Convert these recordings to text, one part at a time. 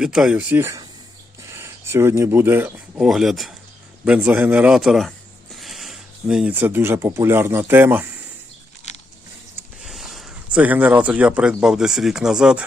Вітаю всіх. Сьогодні буде огляд бензогенератора. Нині це дуже популярна тема. Цей генератор я придбав десь рік назад,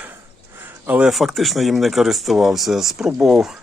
але фактично їм не користувався. Спробував,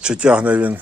чи тягне він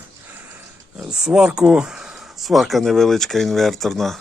сварку. Сварка невеличка інверторна.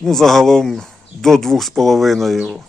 Ну, загалом до 2,5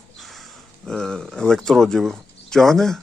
е, електродів тягне.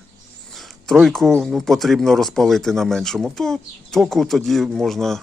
Тройку ну, потрібно розпалити на меншому. То току тоді можна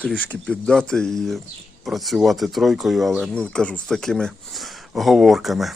трішки піддати і працювати тройкою, але ну, кажу, з такими оговорками.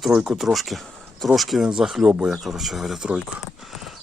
Тройку трошки, трошки він захльобує, коротше говоря, тройку.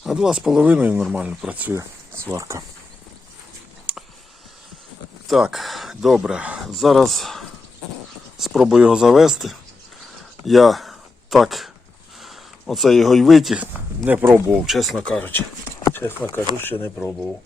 А два з половиною нормально працює сварка. Так, добре. Зараз спробую його завести. Я так Оце його й витяг не пробував, чесно кажучи. Чесно кажу, що не пробував.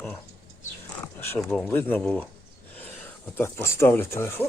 О, щоб вам видно було. Отак поставлю телефон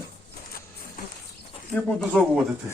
і буду заводити.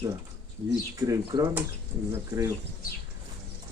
Так, відкрив краник, закрив.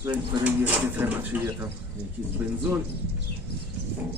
Цей перевірки треба, чи є там якийсь бензоль.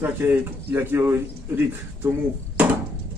Так я як його рік тому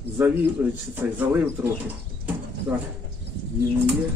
завів, е, чи цей, залив трохи. Так, він є.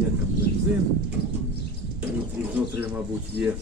Є там бензин. Літрів зо три, мабуть, є.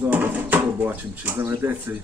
Зараз побачимо, чи заведеться він.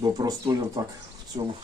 Бо простояв так в цьому.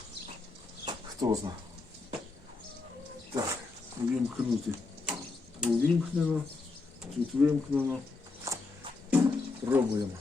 Хто знає. Так, увімкнути. Увімкнено. Тут вимкнено. Пробуємо.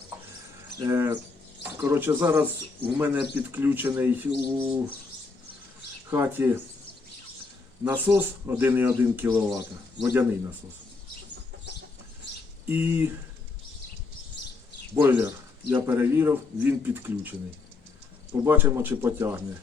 Е, коротше, зараз у мене підключений у хаті насос 1,1 кВт, водяний насос. І бойлер я перевірив, він підключений. Побачимо, чи потягне.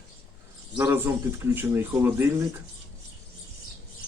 Заразом підключений холодильник.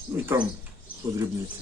Ну і там подрібниці.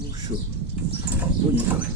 Ну що, поїхали.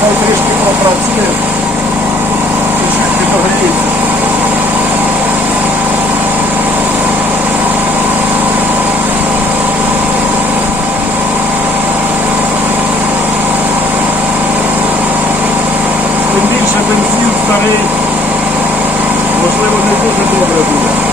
Хай трішки пропрацює. Чуть підогріється. Тим більше бензин старий, можливо, не дуже добре буде.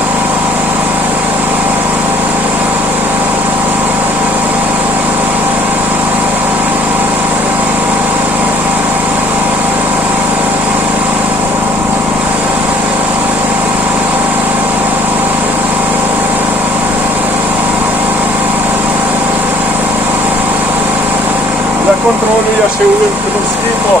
Для контролю я ще увімкнув світло.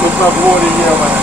Тут на дворі є в мене.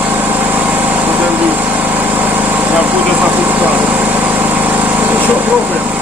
буду запускати. Ну що.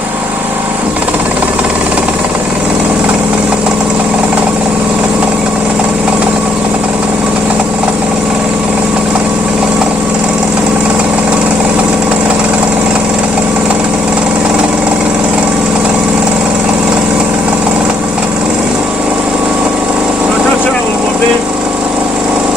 Води.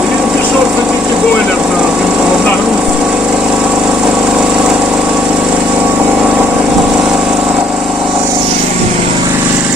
І він пішов, це тільки бойлер того нагруз.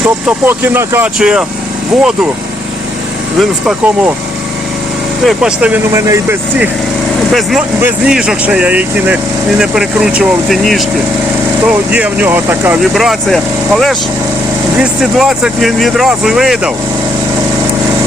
Тобто поки накачує воду, він в такому. Ну, як бачите, він у мене і без цих, без, без ніжок ще я, які не, і не перекручував ті ніжки. То є в нього така вібрація. Але ж 220 він відразу видав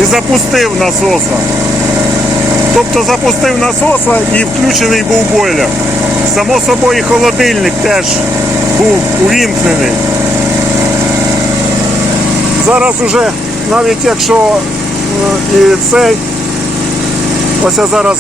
і запустив насоса. Тобто запустив насоса і включений був бойлер. Само собою, холодильник теж був увімкнений. Зараз уже, навіть якщо е, і цей, ось я зараз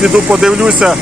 піду подивлюся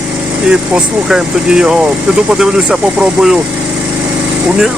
і послухаємо тоді його. Піду подивлюся, попробую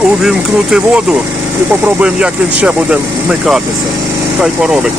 увімкнути воду і попробуємо, як він ще буде вмикатися. Хай поробить.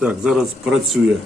Так, зараз працює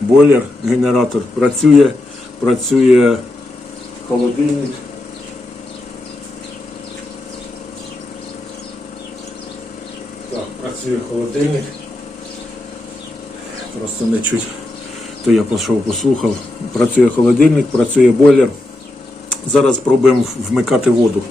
бойлер, генератор працює, працює холодильник. Так, працює холодильник. Просто не чуть. То я пішов, послухав. Працює холодильник, працює бойлер. Зараз пробуємо вмикати воду.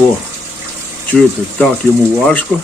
О, чуєте, так йому важко,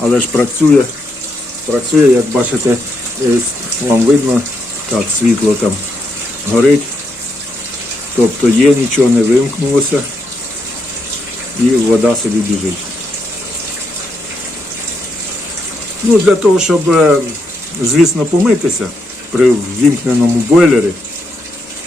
але ж працює. Працює, як бачите, е, вам видно, так, світло там горить. Тобто є, нічого не вимкнулося і вода собі біжить. Ну, для того, щоб, е, звісно, помитися при ввімкненому бойлері.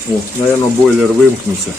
О, напевно, бойлер вимкнувся.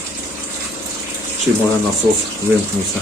Чи може насос вимкнувся.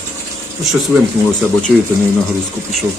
Ну, щось вимкнулося, бо чуєте, не в нагрузку пішов.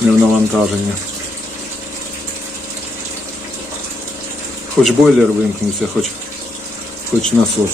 Не в навантаження. Хоч бойлер вимкнувся, хоч, хоч насос.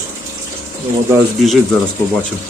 Ну, вода збіжить, зараз побачимо.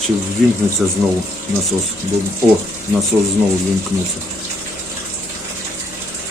Чи ввімкнеться знову насос. Бо, о, насос знову вимкнувся.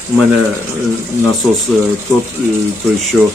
У мене е, насос е, тот, е, той, що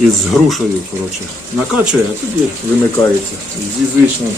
із грушею, коротше, накачує, а тоді вимикається. Зі звичним.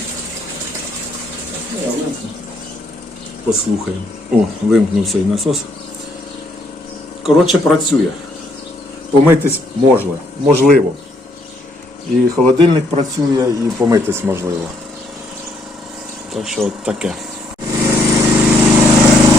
Послухаємо. О, вимкнувся і насос. Коротше, працює. Помитись можна, можливо. І холодильник працює, і помитись можливо. Так що от таке.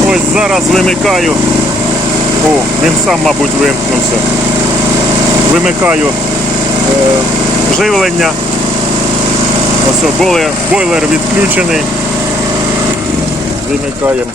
Ось зараз вимикаю. О, він сам, мабуть, вимкнувся. Вимикаю е, живлення. Ось бойлер, бойлер відключений. Вимикаємо.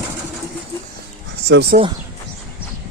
Це все.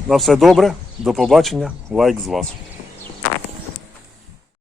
На все добре. До побачення. Лайк з вас.